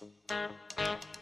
Música